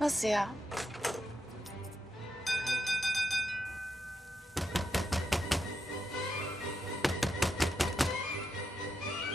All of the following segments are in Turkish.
Nasıl ya?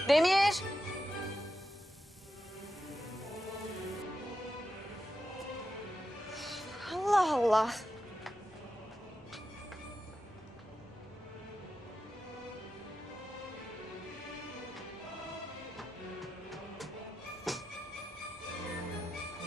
Demir! Allah Allah.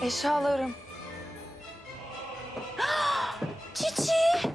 Eşyalarım. Çiçi!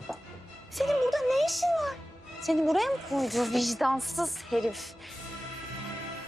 Senin burada ne işin var? Seni buraya mı koydu vicdansız herif?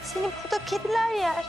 Seni burada kediler yer.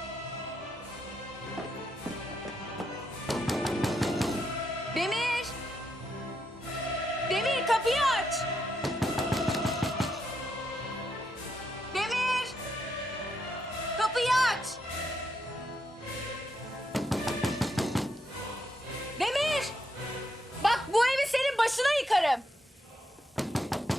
Demir!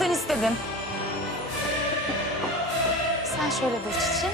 Sen istedin. Sen şöyle dur Çiçi.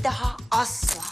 Bir daha asla.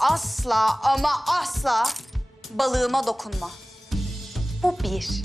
Asla ama asla balığıma dokunma. Bu bir.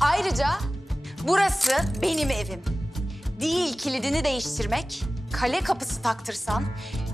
Ayrıca burası benim evim. Değil kilidini değiştirmek, kale kapısı taktırsan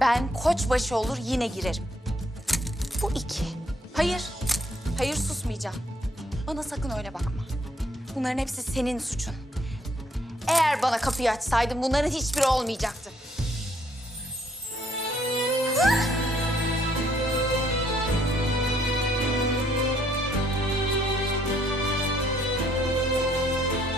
ben koçbaşı olur yine girerim. Bu iki. Hayır, hayır susmayacağım. Bana sakın öyle bakma. Bunların hepsi senin suçun. Eğer bana kapıyı açsaydın bunların hiçbiri olmayacaktı.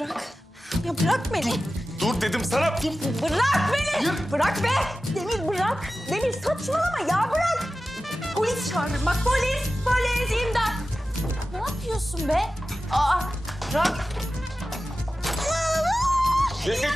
Bırak. Ya bırak beni. Dur dedim sana. Dur. Bırak beni. Bırak be. Demir bırak. Demir saçmalama ya bırak. Polis çağırırım. Bak polis. Polis imdat. Ne yapıyorsun be? Aa bırak. Demir.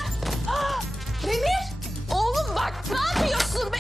Demir. Oğlum bak ne yapıyorsun be?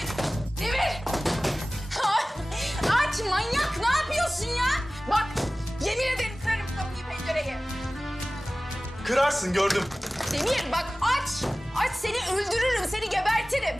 Kırarsın gördüm. Demir bak aç. Aç seni öldürürüm seni gebertirim.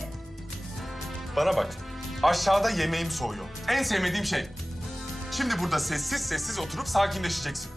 Bana bak. Aşağıda yemeğim soğuyor. En sevmediğim şey. Şimdi burada sessiz sessiz oturup sakinleşeceksin.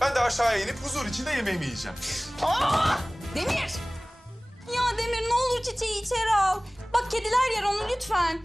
Ben de aşağıya inip huzur içinde yemeğimi yiyeceğim. Aa! Demir! Ya Demir ne olur çiçeği içeri al. Bak kediler yer onu lütfen.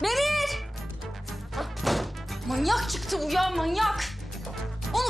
Demir! Manyak çıktı bu ya manyak.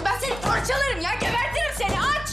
Ben seni parçalarım ya gebertirim seni aç.